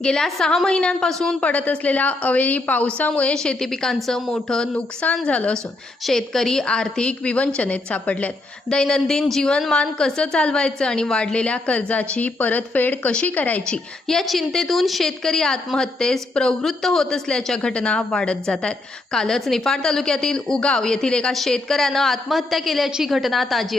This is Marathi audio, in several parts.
गेल्या सहा महिन्यांपासून पडत असलेल्या अवेळी पावसामुळे शेती पिकांचं मोठं नुकसान झालं असून शेतकरी आर्थिक विवंचनेत सापडलेत. दैनंदिन जीवनमान कसं चालवायचं आणि वाढलेल्या कर्जाची परतफेड कशी करायची या चिंतेतून शेतकरी आत्महत्येस प्रवृत्त होत असल्याच्या घटना वाढत जात आहेत. कालच निफाड तालुक्यातील उगाव येथील एका शेतकऱ्यानं आत्महत्या केल्याची घटना ताजी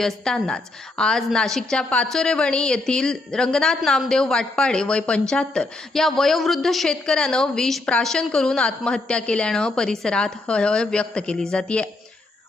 असतानाच आज नाशिकच्या पाचोरेवणी येथील रंगनाथ नामदेव वाटपाडे वय पंच्याहत्तर या वयोवृद्ध शेतकऱ्यानं विष प्राशन करून आत्महत्या केल्यानं परिसरात हळहळ व्यक्त केली जाते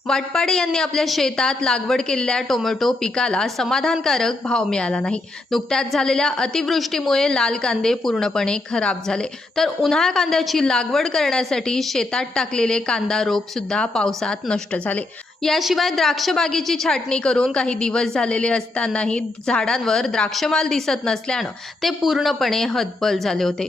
वाटपाडे यांनी आपल्या शेतात लागवड केलेल्या टोमॅटो पिकाला समाधानकारक भाव मिळाला नाही. नुकत्याच झालेल्या अतिवृष्टीमुळे लाल कांदे पूर्णपणे खराब झाले. तर उन्हाळा कांद्याची लागवड करण्यासाठी शेतात टाकलेले कांदा रोप सुद्धा पावसात नष्ट झाले. याशिवाय द्राक्ष बागेची छाटणी करून काही दिवस झालेले असतानाही झाडांवर द्राक्षमाल दिसत नसल्यानं ते पूर्णपणे हतबल झाले होते.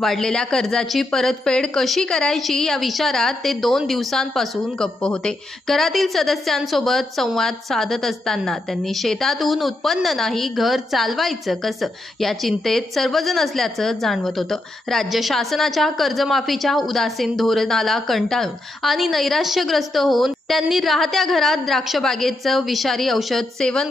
वाढलेल्या कर्जाची परतफेड कशी करायची या विचारात ते दोन दिवसांपासून गप्प होते. घरातील सदस्यांसोबत संवाद साधत असताना त्यांनी शेतातून उत्पन्न नाही घर चालवायचं कसं या चिंतेत सर्वजण असल्याचं जाणवत होतं. राज्य शासनाच्या कर्जमाफीच्या उदासीन धोरणाला कंटाळून आणि नैराश्यग्रस्त होऊन त्यांनी राहत्या घरात द्राक्षबागेचं विषारी औषध सेवन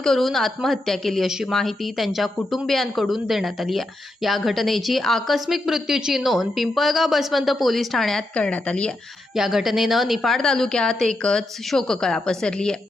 करून आत्महत्या केली अशी माहिती त्यांच्या कुटुंबियांकडून देण्यात आली आहे. या घटनेची आकस्मिक मृत्यूची नोंद पिंपळगाव बसवंत पोलीस ठाण्यात करण्यात आली आहे. या घटनेनं निफाड तालुक्यात एकच शोककळा पसरली आहे.